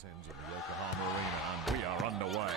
this ends at the Yokohama Arena, and we are underway.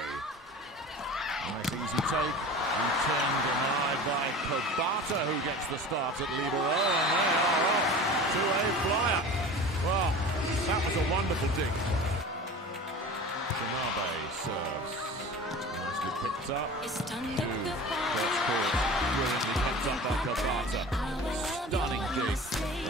Nice easy take. Returned denied by Kobata, who gets the start at libero, and they are off to a flyer. Well, that was a wonderful dig. Shinnabe serves. Nicely picked up. Ooh, First. Brilliantly picked up by Kobata. Stunning dig.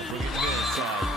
Bring it near side.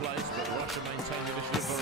Place, but Russia maintain the initiative for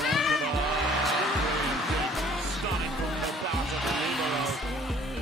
Stunning from libero.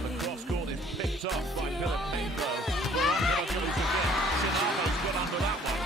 The cross court is picked up by Filipenko. Goes again. Under that one.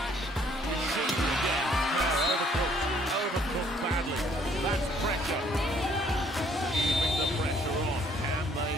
Overcooked. Overcooked badly. That's pressure keeping the pressure on. They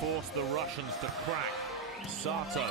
force the Russians to crack? Sato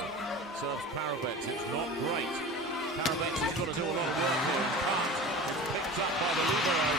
serves Parubets. It's not great. Parubets has got to do a lot of work here. Picked up by the libero.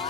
But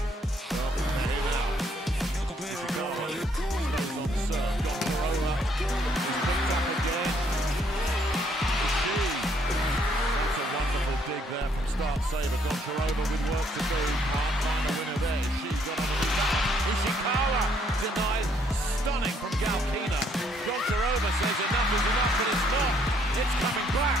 from Startseva. Goncharova with work to do. Can't find a winner there. Ishii got underneath that. Ishikawa denied. Stunning from Galkina. Goncharova says enough is enough, but it's not. It's coming back.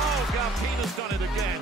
Oh, Galkina's done it again.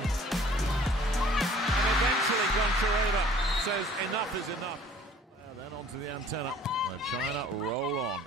And eventually Goncharova says enough is enough. Well, then onto the antenna. Now China roll on.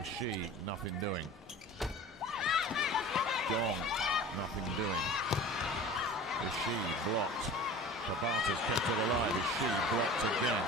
Ishii, nothing doing. Gong, nothing doing. Ishii blocked. Kobata's kept it alive. Ishii blocked again.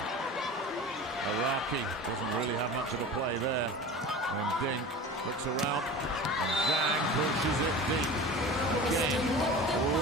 Araki doesn't really have much of a play there. And Ding looks around. And Zhang pushes it deep. Again,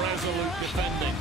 resolute defending.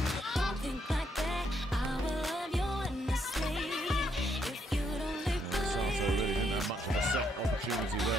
Opportunity there.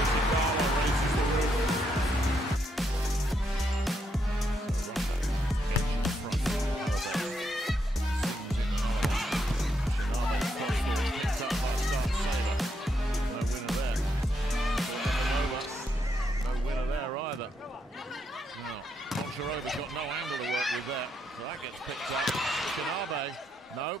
That picked up. Shinnabe. No.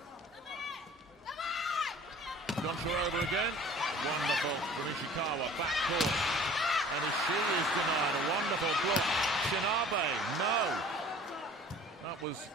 Contra over again. Wonderful from Ishikawa. Back court. And Ishii is denied. A wonderful block. Shinnabe. No. That was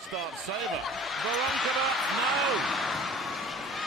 Startseva. Voronkova. No.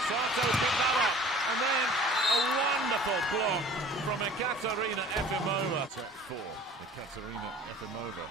Sato picked that up. And then a wonderful block from Ekaterina Efimova. Set four. Ekaterina Efimova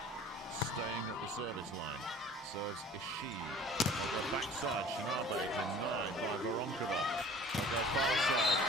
staying at the service line. Serves Ishii. The backside, Shinnabe denied by Voronkova. On the far side,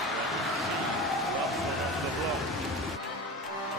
them off the block.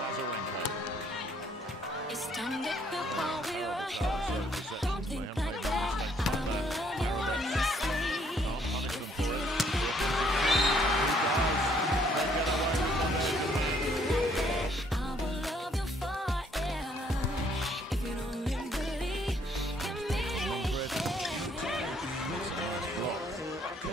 Lazarenko. It's time to ball we're ahead.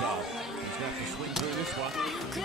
By Bikatar. He's going to have to swing through this one. Deep.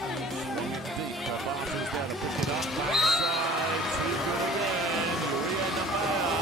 Barton's there to pick it up. Backside. Again. Ria Namaya.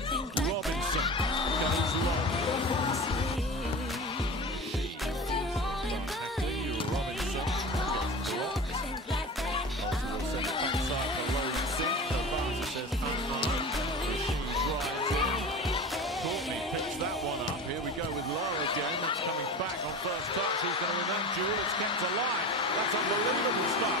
Stuff.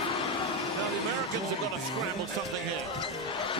Now the Americans have got to scramble something here.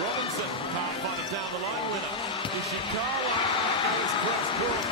Robinson can't find it down the line winner. Ishikawa goes cross court.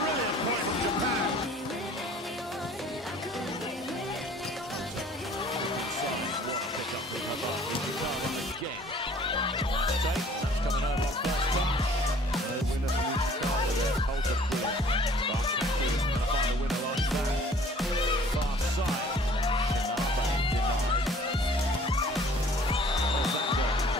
Brilliant point from Japan.